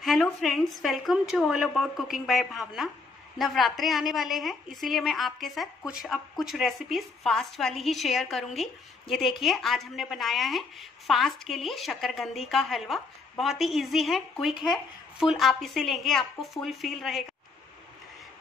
Hello friends welcome to all about cooking by Bhavna नवरात्रे आने वाले हैं, इसीलिए मैं आपके साथ कुछ अब कुछ रेसिपीज़ फास्ट वाली ही शेयर करूँगी। ये देखिए, आज हमने बनाया है फास्ट के लिए शक्करगंदी का हलवा। बहुत ही इजी है क्विक है फुल आप इसे लेंगे, आपको फुल फील रहेगा।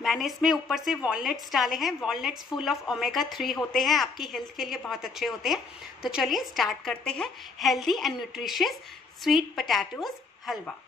मैंने इसमें ऊपर से वॉलनट्स डाले हैं। Walnuts full of omega three होते हैं, आपकी हेल्थ के लिए बहुत अच्छे होते हैं। तो चलिए स्टार्ट करते हैं। Healthy and nutritious sweet potatoes halwa.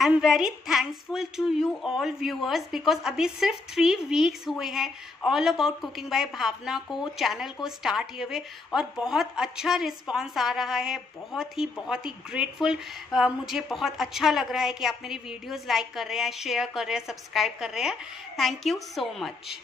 I am very thanksful to you all viewers because अभी सिर्फ़ थ्री वीक्स हुए हैं। All about cooking by Bhavna को चैनल को स्टार्ट किए हुए और बहुत अच्छा रिस्पॉन्स आ रहा है। बहुत ही बहुत ही ग्रेटफुल uh, मुझे बहुत अच्छा लग रहा है कि आप मेरी वीडियोज़ लाइक कर रहे हैं शेयर कर रहे हैं सब्सक्राइब कर रहे हैं। थैंक यू सो मच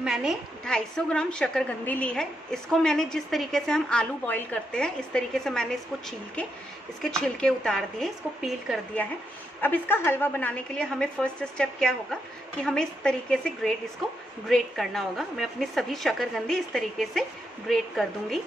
मैंने 250 ग्राम शक्करगंदी ली है। इसको मैंने जिस तरीके से हम आलू बॉईल करते हैं, इस तरीके से मैंने इसको छील के, इसके छिलके उतार दिए, इसको पील कर दिया है। अब इसका हलवा बनाने के लिए हमें फ़र्स्ट स्टेप क्या होगा कि हमें इस तरीके से ग्रेट इसको ग्रेट करना होगा। मैं अपनी सभी शक्करगंदी इस तरीके से ग्रेट कर दूँगी।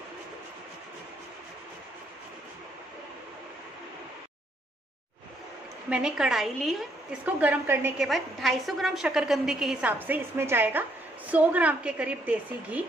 मैंने कढ़ाई ली है। इसको गर्म करने के बाद 250 ग्राम शक्करगंदी के हिसाब से इसमें जाएगा 100 ग्राम के करीब देसी घी।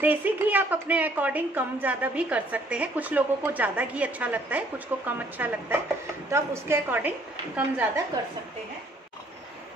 देसी घी आप अपने अकॉर्डिंग कम ज़्यादा भी कर सकते हैं। कुछ लोगों को ज़्यादा घी अच्छा लगता है, कुछ को कम अच्छा लगता है। तो आप उसके अकॉर्डिंग कम ज़्यादा कर सकते हैं।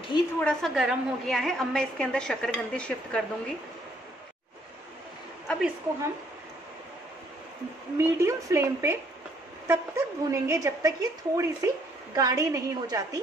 घी थोड़ा सा गर्म हो गया है। अब मैं इसके अंदर शक्करगंदी शिफ्ट कर दूँगी। अब इसको हम मीडियम फ्लेम पे तब तक भूनेंगे जब तक ये थोड़ी सी गाढ़ी नहीं हो जाती।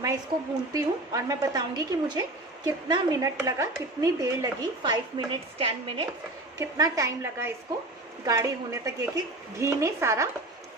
मैं इसको भूनती हूँ और मैं बताऊँगी कि मुझे कितना मिनट लगा, कितनी देर लगी फाइव मिनट्स टेन मिनट कितना टाइम लगा इसको गाढ़ी होने तक। ये कि घी ने सारा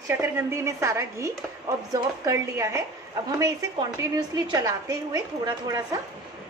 शक्करगंदी ने सारा घी ऑब्जॉर्व कर लिया है। अब हमें इसे कॉन्टिन्यूसली चलाते हुए थोड़ा थोड़ा सा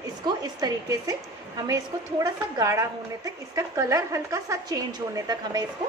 इसको इस तरीके से, हमें इसको थोड़ा सा गाढ़ा होने तक, इसका कलर हल्का सा चेंज होने तक हमें इसको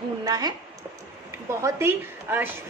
भूनना है। बहुत ही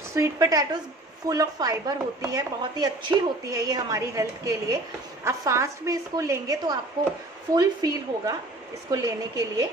sweet potatoes full of fibre होती है, बहुत ही अच्छी होती है ये हमारी हेल्थ के लिए। आप फास्ट में इसको लेंगे तो आपको फुल फील होगा इसको लेने के लिए।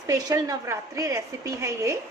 स्पेशल नवरात्रि रेसिपी है ये।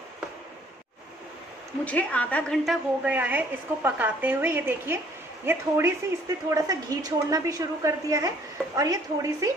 मुझे आधा घंटा हो गया है इसको पकाते हुए। ये देखिए, ये थोड़ी सी इससे थोड़ा सा घी छोड़ना भी शुरू कर दिया है और ये थोड़ी सी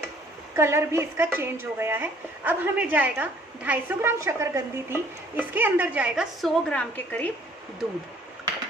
कलर भी इसका चेंज हो गया है। अब हमें जाएगा 250 ग्राम शक्करगंदी थी। इसके अंदर जाएगा 100 ग्राम के करीब दूध।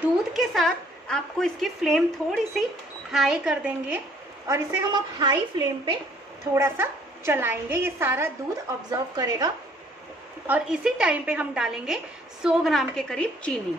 दूध के साथ आपको इसकी फ्लेम थोड़ी सी हाई कर देंगे और इसे हम अब हाई फ्लेम पे थोड़ा सा चलाएँगे। ये सारा दूध ऑब्ज़र्व करेगा और इसी टाइम पे हम डालेंगे 100 ग्राम के करीब चीनी।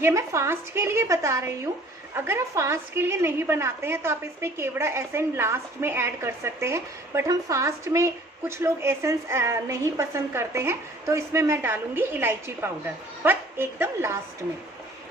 ये मैं फास्ट के लिए बता रही हूँ। अगर आप फास्ट के लिए नहीं बनाते हैं तो आप इसमें केवड़ा एसेंट लास्ट में ऐड कर सकते हैं। बट हम फास्ट में कुछ लोग एसेंस नहीं पसंद करते हैं तो इसमें मैं डालूँगी इलायची पाउडर बट एकदम लास्ट में।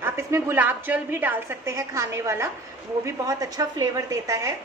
आप इसमें गुलाब जल भी डाल सकते हैं खाने वाला। वो भी बहुत अच्छा फ्लेवर देता है।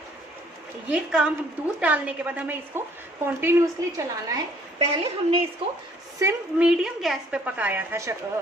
ये काम हम दूध डालने के बाद हमें इसको कॉन्टिन्यूसली चलाना है। पहले हमने इसको सिम मीडियम गैस पे पकाया था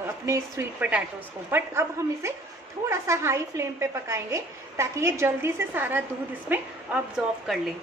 अपने स्वीट पोटैटोज को। बट अब हम इसे थोड़ा सा हाई फ्लेम पे पकाएँगे ताकि ये जल्दी से सारा दूध इसमें ऑब्जॉर्व कर ले।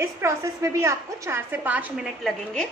इस प्रोसेस में भी आपको चार से पाँच मिनट लगेंगे।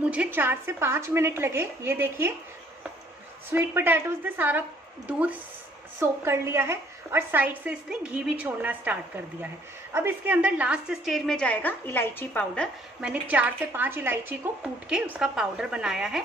मुझे चार से पाँच मिनट लगे। ये देखिए स्वीट पोटैटोज ने सारा दूध सोक कर लिया है और साइड से इसने घी भी छोड़ना स्टार्ट कर दिया है। अब इसके अंदर लास्ट स्टेज में जाएगा इलायची पाउडर मैंने चार से पाँच इलायची को कूट के उसका पाउडर बनाया है।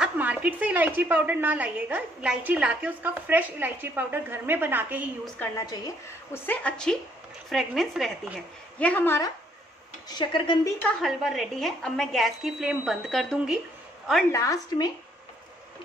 आप मार्केट से इलायची पाउडर ना लाइएगा। इलायची ला के उसका फ्रेश इलायची पाउडर घर में बना के ही यूज़ करना चाहिए। उससे अच्छी फ्रेगनेंस रहती है। यह हमारा शकरगंदी का हलवा रेडी है। अब मैं गैस की फ्लेम बंद कर दूँगी। और लास्ट में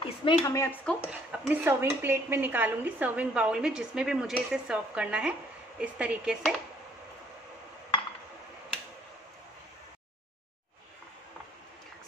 इसमें हमें इसको अपनी सर्विंग प्लेट में निकालूँगी सर्विंग बाउल में, जिसमें भी मुझे इसे सर्व करना है, इस तरीके से।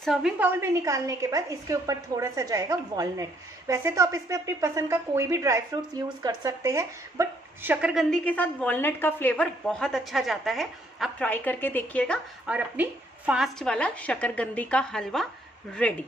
सर्विंग बाउल में निकालने के बाद इसके ऊपर थोड़ा सा जाएगा वॉलनट वैसे तो आप इसमें अपनी पसंद का कोई भी ड्राई फ्रूट्स यूज़ कर सकते हैं बट शक्करगंदी के साथ वॉलनट का फ्लेवर बहुत अच्छा जाता है। आप ट्राई करके देखिएगा और अपनी फास्ट वाला शकरगंदी का हलवा रेडी